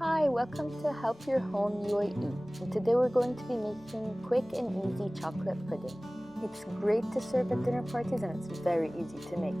Hi, welcome to Help Your Home UAE. And today we're going to be making quick and easy chocolate pudding. It's great to serve at dinner parties and it's very easy to make.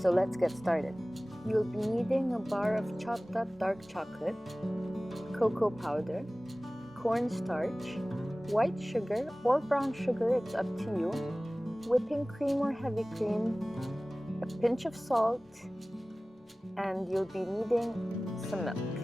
So let's get started. You'll be needing a bar of chopped up dark chocolate, cocoa powder, cornstarch, white sugar or brown sugar, it's up to you, whipping cream or heavy cream, a pinch of salt, and you'll be needing some milk.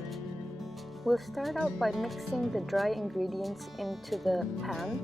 We'll start out by mixing the dry ingredients into the pan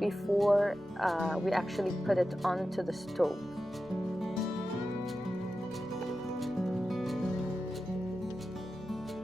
before uh, we actually put it onto the stove.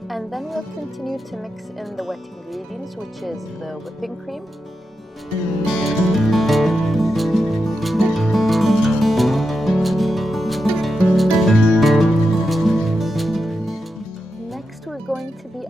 And then we'll continue to mix in the wet ingredients, which is the whipping cream.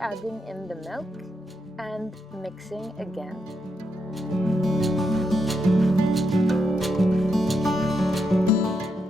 Adding in the milk and mixing again.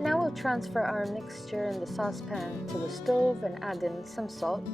Now we'll transfer our mixture in the saucepan to the stove and add in some salt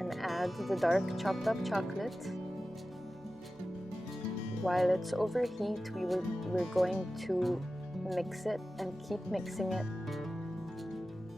and add the dark chopped up chocolate. While it's over heat, we will, we're going to mix it and keep mixing it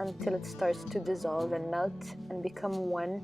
until it starts to dissolve and melt and become one,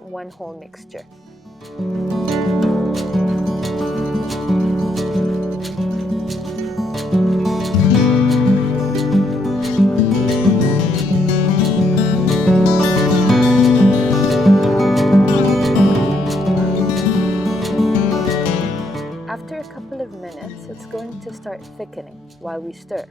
one whole mixture. After a couple of minutes, it's going to start thickening while we stir.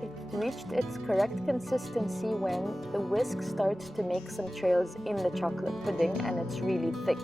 It reached its correct consistency when the whisk starts to make some trails in the chocolate pudding and it's really thick,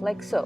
like so.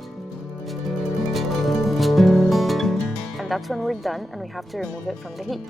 And that's when we're done and we have to remove it from the heat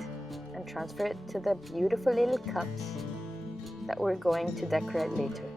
and transfer it to the beautiful little cups that we're going to decorate later.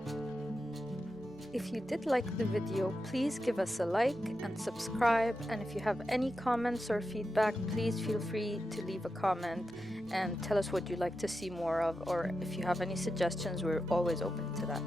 If you did like the video, please give us a like and subscribe. And if you have any comments or feedback, please feel free to leave a comment and tell us what you'd like to see more of. Or if you have any suggestions, we're always open to that.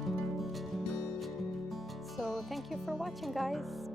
So, thank you for watching, guys.